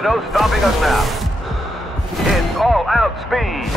There's no stopping us now. It's all out speed.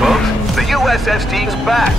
Folks, the USST's back.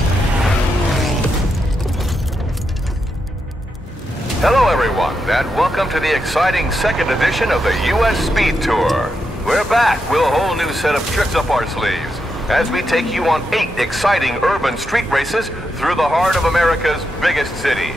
Hello, everyone, and welcome to the exciting second edition of the U.S. Speed Tour. We're back with a whole new set of tricks up our sleeves as we take you on eight exciting urban street races through the heart of America's biggest cities.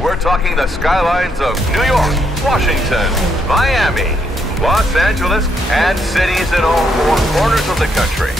We're talking the skylines of New York, Washington, Miami, Los Angeles, and cities in all four corners of the country.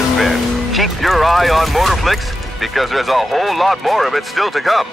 Has been. Keep your eye on Motorflix because there's a whole lot more of it still to come.